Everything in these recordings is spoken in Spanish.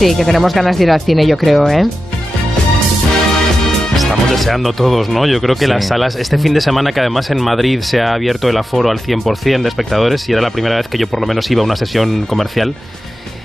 Sí, que tenemos ganas de ir al cine, yo creo, ¿eh? Estamos deseando todos, ¿no? Yo creo que las salas, este fin de semana que además en Madrid se ha abierto el aforo al 100% de espectadores y era la primera vez que yo por lo menos iba a una sesión comercial.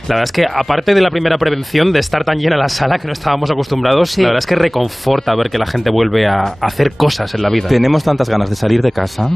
La verdad es que aparte de la primera prevención de estar tan llena la sala que no estábamos acostumbrados, la verdad es que reconforta ver que la gente vuelve a hacer cosas en la vida. Tenemos tantas ganas de salir de casa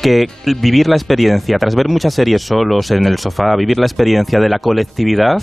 que vivir la experiencia, tras ver muchas series solos en el sofá, vivir la experiencia de la colectividad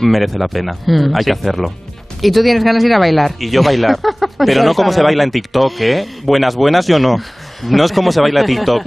merece la pena. Mm. Hay Sí. que hacerlo. Y tú tienes ganas de ir a bailar. Y yo bailar. Pero no como se baila en TikTok, ¿eh? Buenas, buenas, yo no. No es como se baila TikTok.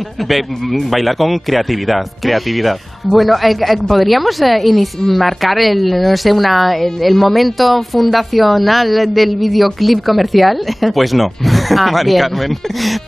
Bailar con creatividad, creatividad. Bueno, eh, eh, podríamos eh, marcar el, no sé, una, el, el momento fundacional del videoclip comercial. Pues no, Ah, Mari bien. Carmen.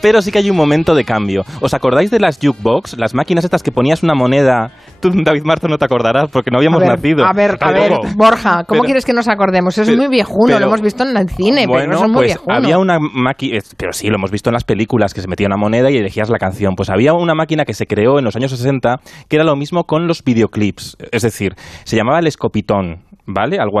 Pero sí que hay un momento de cambio. ¿Os acordáis de las jukebox? Las máquinas estas que ponías una moneda. Tú, David Marzo, no te acordarás porque no habíamos a ver, nacido. A ver, a Pero- ver, Borja, ¿cómo pero- quieres que nos acordemos? Eso es pero- muy viejuno, pero- lo hemos visto en el cine, pero bueno, eso es muy pues viejuno. había una máquina, pero sí, lo hemos visto en las películas, que se metía moneda y elegías la canción. Pues había una máquina que se creó en los años 60 que era lo mismo con los videoclips. Es decir, se llamaba el escopitón, ¿vale? Algo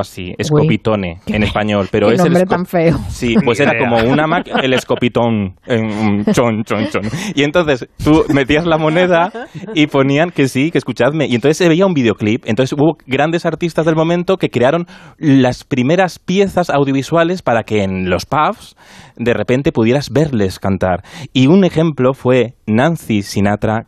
así, escopitone en español. Pero Qué es el nombre tan feo. Sí, pues era como una máquina, el escopitón, en un chon, chon, chon. Y entonces tú metías la moneda y ponían que sí, que escuchadme. Y entonces se veía un videoclip. Entonces hubo grandes artistas del momento que crearon las primeras piezas audiovisuales para que en los pubs de repente pudieras verles cantar. Y un ejemplo fue Nancy Sinatra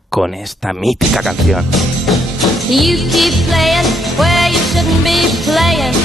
con esta mítica canción. You keep playing where you shouldn't be playing.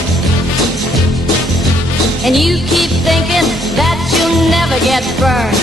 And you keep thinking that you'll never get burned.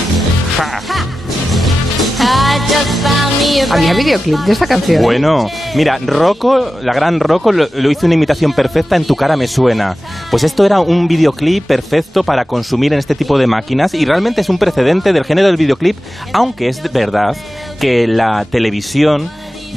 I just found me a Había videoclip de esta canción. Bueno, mira, Rocco, la gran Rocco, lo, lo hizo una imitación perfecta en Tu cara me suena. Pues esto era un videoclip perfecto para consumir en este tipo de máquinas y realmente es un precedente del género del videoclip, aunque es verdad que la televisión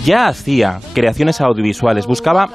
ya hacía creaciones audiovisuales, buscaba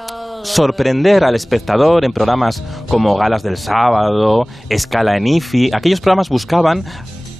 sorprender al espectador en programas como Galas del Sábado, Escala en IFI. Aquellos programas buscaban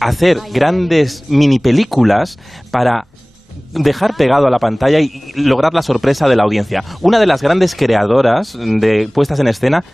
hacer grandes mini películas para dejar pegado a la pantalla y lograr la sorpresa de la audiencia. Una de las grandes creadoras de puestas en escena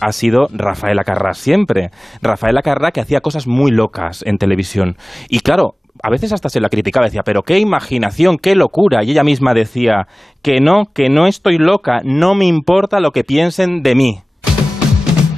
ha sido Rafaela Carrà siempre. Rafaela Carrà que hacía cosas muy locas en televisión. Y claro, a veces hasta se la criticaba, decía, pero qué imaginación, qué locura. Y ella misma decía, que no, que no estoy loca, no me importa lo que piensen de mí.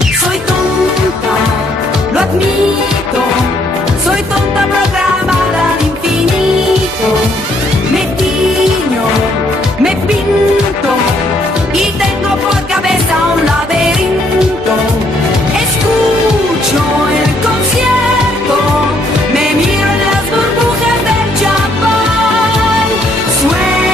Soy tonta, lo admito.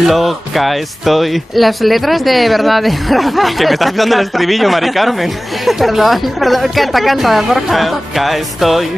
Loca estoy. Las letras de verdad de Rafael. Que me estás pisando el estribillo, Mari Carmen. Perdón, perdón, canta, canta, Borja. Loca estoy.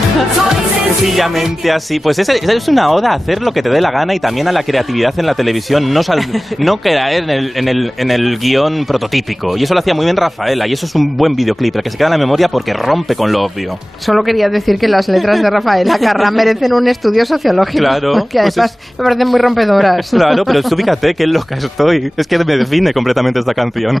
Sencillamente así. Pues es, es una oda a hacer lo que te dé la gana y también a la creatividad en la televisión, no, sal- no caer en el, en, el, en el guion prototípico. Y eso lo hacía muy bien Rafaela, y eso es un buen videoclip, el que se queda en la memoria porque rompe con lo obvio. Solo quería decir que las letras de Rafael Acarrá merecen un estudio sociológico. Claro, Que pues además me parecen muy rompedoras. Claro, pero tú fíjate qué loca estoy. Es que me define completamente esta canción.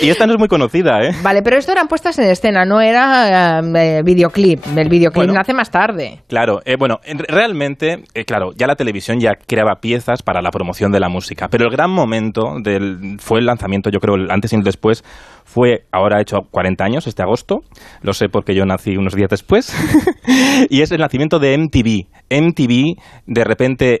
Y esta no es muy conocida, ¿eh? Vale, pero esto eran puestas en escena, no era eh, eh, videoclip. El videoclip Bueno. nace más tarde. Claro, eh, bueno, en- realmente, eh, claro, ya la televisión ya creaba piezas para la promoción de la música, pero el gran momento del, fue el lanzamiento, yo creo, el antes y el después, fue, ahora hecho 40 años, este agosto, lo sé porque yo nací unos días después, y es el nacimiento de MTV. MTV de repente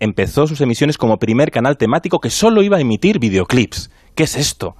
empezó sus emisiones como primer canal temático que solo iba a emitir videoclips. ¿Qué es esto?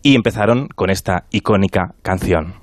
Y empezaron con esta icónica canción.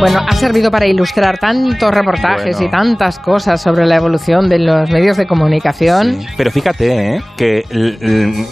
Bueno, ha servido para ilustrar tantos reportajes Bueno. y tantas cosas sobre la evolución de los medios de comunicación. Pero fíjate, ¿eh? que el, el-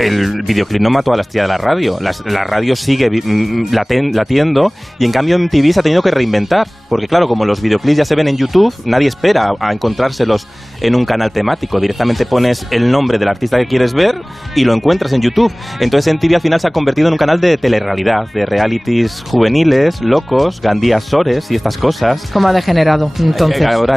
el videoclip no mató a la estrella de la radio. La, la radio sigue mm, laten- latiendo y en cambio MTV se ha tenido que reinventar. Porque claro, como los videoclips ya se ven en YouTube, nadie espera a, a encontrárselos en un canal temático. Directamente pones el nombre del artista que quieres ver y lo encuentras en YouTube. Entonces MTV al final se ha convertido en un canal de telerrealidad, de realities juveniles, locos, Gandías Sores y estas cosas. ¿Cómo ha degenerado entonces? Eh, Ahora,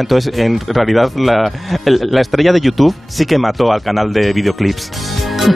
entonces, en realidad, la, la estrella de YouTube sí que mató al canal de videoclips.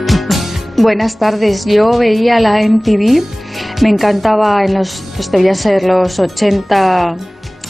Buenas tardes, yo veía la MTV, me encantaba en los, pues debía ser los 80,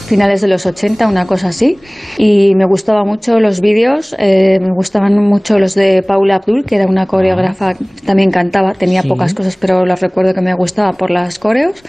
finales de los 80, una cosa así, y me gustaban mucho los vídeos, eh, me gustaban mucho los de Paula Abdul, que era una coreógrafa, también cantaba, tenía Sí. pocas cosas, pero los recuerdo que me gustaba por las coreos,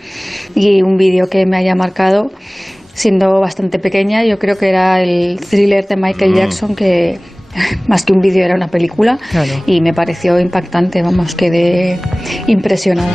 y un vídeo que me haya marcado siendo bastante pequeña, yo creo que era el thriller de Michael Mm. Jackson, que más que un vídeo era una película, Claro. y me pareció impactante, vamos, quedé impresionada.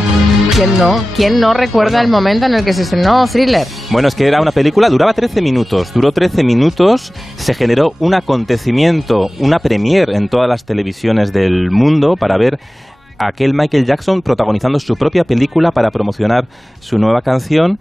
¿Quién no? ¿Quién no recuerda el momento en el que se estrenó Thriller? Bueno, es que era una película, duraba 13 minutos, duró 13 minutos, se generó un acontecimiento, una premiere en todas las televisiones del mundo para ver aquel Michael Jackson protagonizando su propia película para promocionar su nueva canción.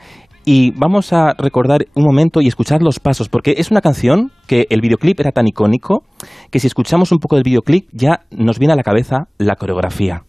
Y vamos a recordar un momento y escuchar los pasos, porque es una canción que el videoclip era tan icónico que si escuchamos un poco del videoclip ya nos viene a la cabeza la coreografía.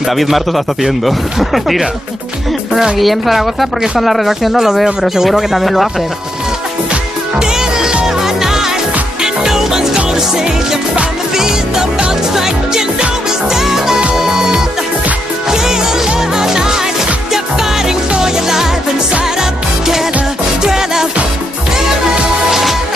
David Martos la está haciendo. Mentira. Bueno, Guillem Zaragoza, porque está en la redacción, no lo veo, pero seguro que también lo hace.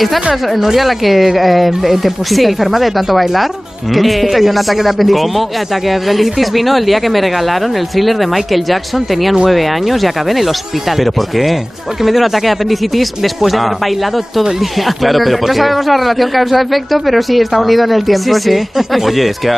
¿Esta no es Nuria la que eh, te pusiste Sí. enferma de tanto bailar? Que Mm. te dio un ataque de apendicitis. ¿Cómo? El ataque de apendicitis vino el día que me regalaron el thriller de Michael Jackson. Tenía nueve años y acabé en el hospital. ¿Pero por qué? Porque me dio un ataque de apendicitis después de Ah. haber bailado todo el día. Claro, no, pero no porque... sabemos la relación causa-efecto, pero sí está unido en el tiempo, sí. Sí, sí. Oye, es que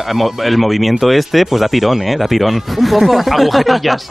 el movimiento este, pues da tirón, ¿eh? Da tirón. Un poco. Agujetillas.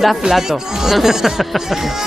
da plato.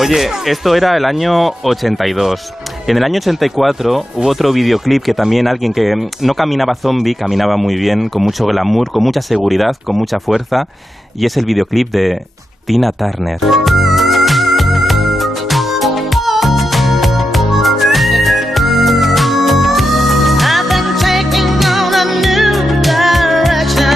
Oye, esto era el año 82. En el año 84 hubo otro videoclip que también alguien que no caminaba zombie, caminaba muy bien, con mucho glamour, con mucha seguridad, con mucha fuerza, y es el videoclip de Tina Turner.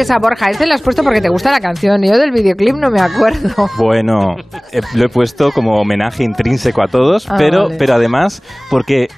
Va, confiesa, Borja, este lo has puesto porque te gusta la canción. Yo del videoclip no me acuerdo. Bueno, eh, lo he puesto como homenaje intrínseco a todos, Ah, pero, vale. pero además porque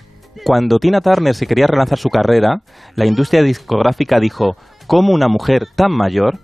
cuando Tina Turner se quería relanzar su carrera, la industria discográfica dijo, ¿cómo una mujer tan mayor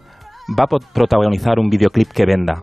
va a protagonizar un videoclip que venda?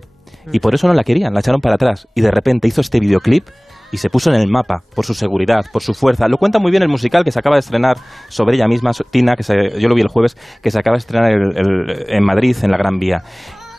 Y por eso no la querían, la echaron para atrás. Y de repente hizo este videoclip y se puso en el mapa por su seguridad, por su fuerza. Lo cuenta muy bien el musical que se acaba de estrenar sobre ella misma, Tina, que se- yo lo vi el jueves, que se acaba de estrenar en Madrid, en la Gran Vía.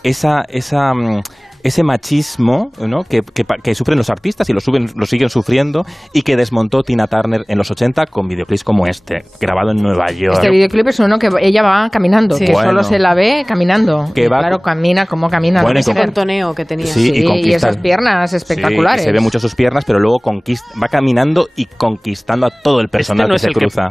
Esa, esa, mm, ese machismo ¿no? que, que que sufren los artistas y lo, suben, lo siguen sufriendo y que desmontó Tina Turner en los 80 con videoclips como este, grabado en Nueva York. Este videoclip es uno que ella va caminando, Sí. que Bueno. solo se la ve caminando. Que Y va- claro, camina como camina. Bueno, y qué. contoneo que tenía. Sí, y Sí, y conquista- esas piernas espectaculares. y se ve mucho sus piernas, pero luego conquista, va caminando y conquistando a todo el Este personal no que es se el cruza. que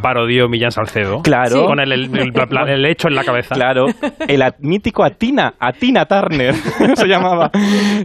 parodió Millán Salcedo. Claro. Con el, el, el- el- el hecho en la cabeza. Claro, el mítico Atina, Atina Turner, se llamaba.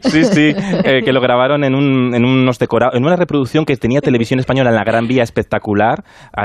Sí, sí, eh, que lo grabaron en, un, en unos decorados, en una reproducción que tenía televisión española en la Gran Vía espectacular,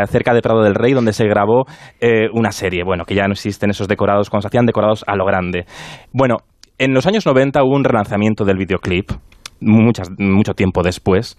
cerca de Prado del Rey, donde se grabó eh, una serie. Bueno, que ya no existen esos decorados, cuando se hacían decorados a lo grande. Bueno, en los años 90 hubo un relanzamiento del videoclip, muchas, mucho tiempo después,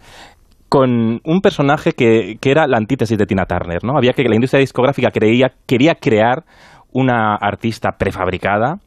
con un personaje que, que era la antítesis de Tina Turner, ¿no? Había que la industria discográfica creía, quería crear una artista prefabricada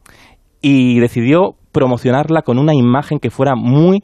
y decidió promocionarla con una imagen que fuera muy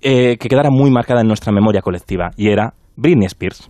eh, que quedara muy marcada en nuestra memoria colectiva y era Britney Spears.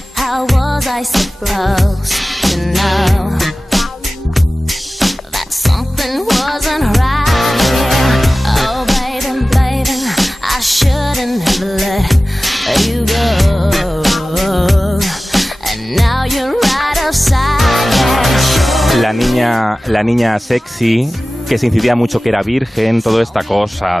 La niña sexy que se incidía mucho que era virgen, toda esta cosa.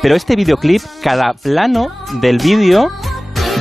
Pero este videoclip, cada plano del vídeo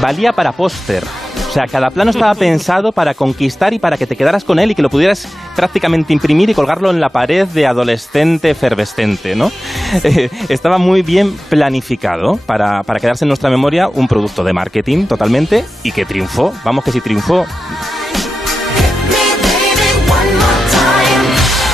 valía para póster. O sea, cada plano estaba pensado para conquistar y para que te quedaras con él y que lo pudieras prácticamente imprimir y colgarlo en la pared de adolescente efervescente, ¿no? Estaba muy bien planificado para, para quedarse en nuestra memoria un producto de marketing totalmente y que triunfó. Vamos que sí triunfó.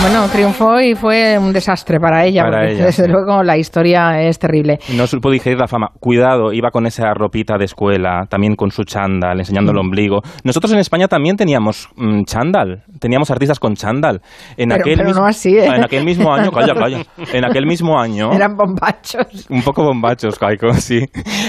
Bueno, triunfó y fue un desastre para ella, Para porque ella, desde sí. luego la historia es terrible. No supo digerir la fama. Cuidado, iba con esa ropita de escuela, también con su chándal, enseñando el Mm. ombligo. Nosotros en España también teníamos mm, chándal, teníamos artistas con chándal. En Pero- aquel pero mismo, no así, ¿eh? En aquel mismo año, calla, calla. En aquel mismo año... Eran bombachos. Un poco bombachos, Caico, sí.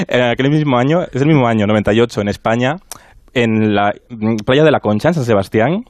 En aquel mismo año, es el mismo año, 98, en España, en la mm, playa de la Concha, en San Sebastián,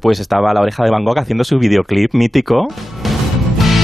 pues estaba la oreja de Van Gogh haciendo su videoclip mítico.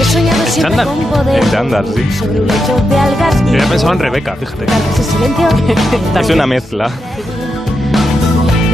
He soñado siempre chándal. con poder El chándal, sí. sobre un lecho de algas y Yo había pensado en Rebeca, fíjate. Es una mezcla.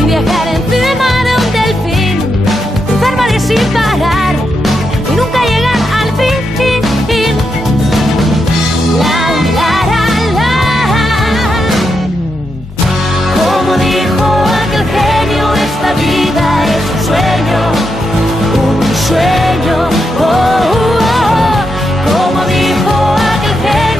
y viajar encima de un delfín, cruzar mares sin parar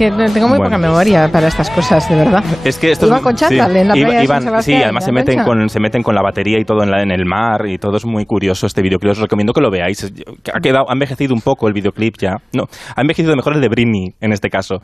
que tengo muy Bueno. poca memoria para estas cosas, de verdad. Es que esto Iban es- con chándal en la playa de San iban- Sebastián, Sí, además ¿la se meten, con, se meten con la batería y todo en, la- en el mar y todo es muy curioso este videoclip. Os recomiendo que lo veáis. Ha, quedado, ha envejecido un poco el videoclip ya. No, ha envejecido mejor el de Britney en este caso.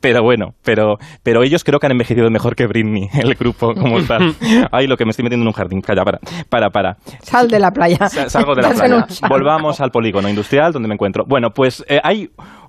Pero bueno, pero, pero ellos creo que han envejecido mejor que Britney, el grupo como tal. Ay, lo que me estoy metiendo en un jardín. Calla, para, para, para. Sal de la playa. Sa- Salgo de la playa. Volvamos al polígono industrial donde me encuentro. Bueno, pues eh, hay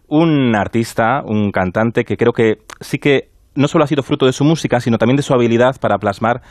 un artista, un cantante que creo que sí que no solo ha sido fruto de su música, sino también de su habilidad para plasmar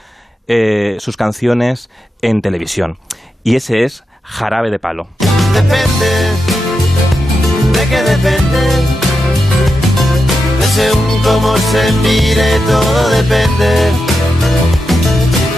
eh, sus canciones en televisión. Y ese es Jarabe de Palo. Depende, de depende, de según cómo se mire, todo depende.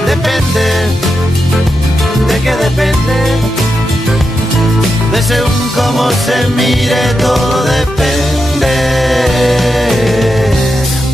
Depende, de depende, según cómo se mire, todo depende.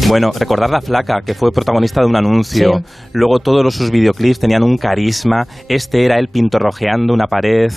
Bueno, recordar la flaca, que fue protagonista de un anuncio. Sí. Luego todos los- sus videoclips tenían un carisma. Este era él pintorrojeando una pared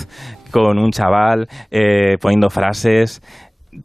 con un chaval, eh, poniendo frases.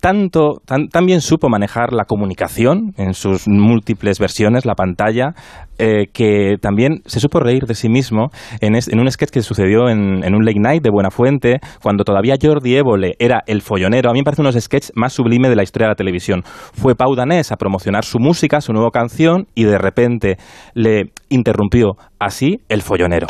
Tanto, tan, tan bien supo manejar la comunicación en sus múltiples versiones, la pantalla, eh, que también se supo reír de sí mismo en, es- en un sketch que sucedió en, en un late night de Buenafuente, cuando todavía Jordi Évole era el follonero. A mí me parece uno de los sketches más sublime de la historia de la televisión. Fue Pau Danés a promocionar su música, su nueva canción, y de repente le interrumpió así el follonero.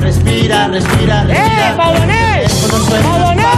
Respira, respira, respira. ¡Eh, Paulonés! ¡Paulonés!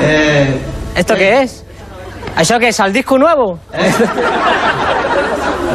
Eh, ¿Esto què és? Això què és, el disco nuevo?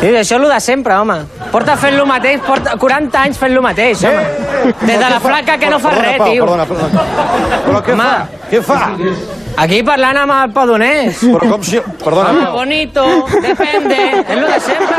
Sí, això és el de sempre, home. Porta fent lo mateix, porta 40 anys fent lo mateix, home. Des de la flaca que no fa res, tio. Perdona, perdona. Però què Home. fa? Què fa? Aquí parlant amb el Padonés. Però com si... Perdona. Home, bonito, depende, és lo de sempre.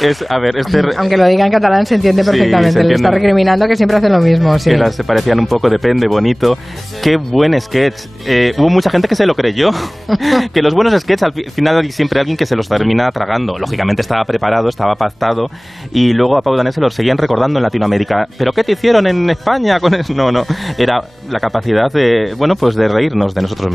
Es, a ver, este Aunque lo diga en catalán se entiende Sí, perfectamente. se Le está entiende. recriminando que siempre hace lo mismo. Sí. que las se parecían un poco, depende, bonito. Qué buen sketch. Eh, hubo mucha gente que se lo creyó. que los buenos sketches al fi- final hay siempre alguien que se los termina tragando. Lógicamente estaba preparado, estaba pactado. Y luego a Pau Danés se los seguían recordando en Latinoamérica. ¿Pero qué te hicieron en España con eso? No, no. Era la capacidad de, bueno, pues de reírnos de nosotros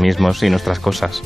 mismos y nuestras cosas.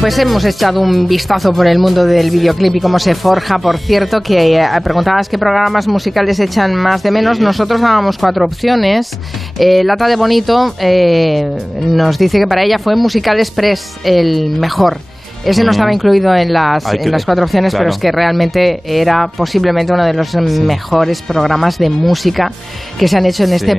Pues hemos echado un vistazo por el mundo del videoclip y cómo se forja. Por cierto, que eh, preguntabas qué programas musicales echan más de menos. Nosotros dábamos cuatro opciones. Eh, Lata de Bonito eh, nos dice que para ella fue Musical Express el mejor. Ese no Mm. estaba incluido en las, en las cuatro opciones, pero Claro. es que realmente era posiblemente uno de los mejores programas de música que se han hecho en este Sí.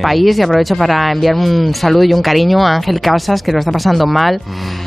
país. Y aprovecho para enviar un saludo y un cariño a Ángel Casas, que lo está pasando mal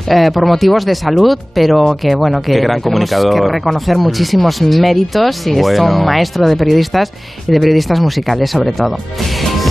eh, por motivos de salud, pero que bueno, que Mm. Gran tenemos que reconocer muchísimos méritos y es Bueno. un maestro de periodistas y de periodistas musicales sobre todo.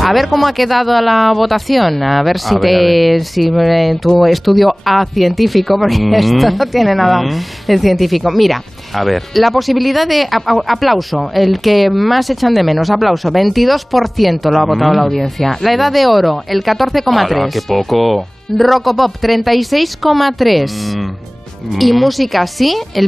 A ver cómo ha quedado la votación, a ver si ver, te si eh, tu estudio A científico, porque Mm. esto no tiene nada Mm. de científico. Mira, A ver. la posibilidad de aplauso, el que más echan de menos, aplauso, 22% lo ha votado Mm. la audiencia. La edad de oro, el 14,3. Ala, qué poco. Rocopop, 36,3. Mm. Y música sí, el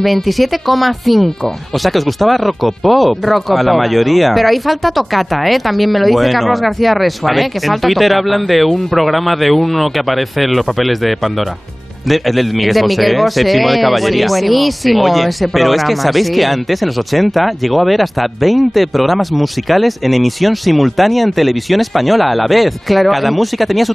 27,5. O sea que os gustaba Rocopop. Rocopop. A la mayoría. Pero ahí falta tocata, ¿eh? También me lo dice Bueno. Carlos García Resua, ver, ¿eh? Que en falta Twitter tocata. hablan de un programa de uno que aparece en los papeles de Pandora. De, el del Miguel de Miguel Bosé, séptimo de caballería. buenísimo Oye, ese pero programa. es que sabéis sí. que antes, en los 80, llegó a haber hasta 20 programas musicales en emisión simultánea en televisión española a la vez. Claro, Cada en- música tenía su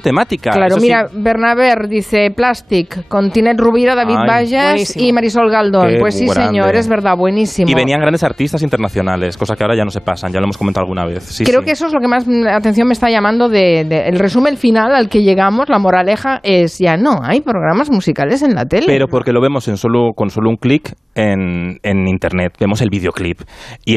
temática. Claro, Eso sí. mira, Bernaber dice Plastic, con Tinet Rubira, David Ay. Vallas Buenísimo. y Marisol Galdón. Qué pues sí, grande. señor, es verdad, buenísimo. Y venían grandes artistas internacionales, cosa que ahora ya no se pasan, ya lo hemos comentado alguna vez. Sí, Creo sí. que eso es lo que más mm, atención me está llamando de, de- el resumen final al que llegamos, la moraleja es ya no, hay programas musicales en la tele. Pero porque lo vemos en solo, con solo un clic en, en internet, vemos el videoclip. Y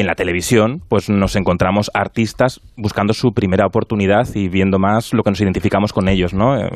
en la televisión, pues nos encontramos artistas buscando su primera oportunidad y viendo más lo que nos identificamos con ellos, ¿no? Eh,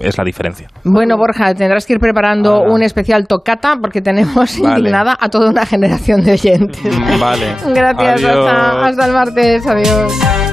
Es la diferencia. Bueno, Borja, tendrás que ir preparando un especial tocata porque tenemos Vale. indignada a toda una generación de oyentes. Vale. Gracias, hasta, hasta el martes, adiós.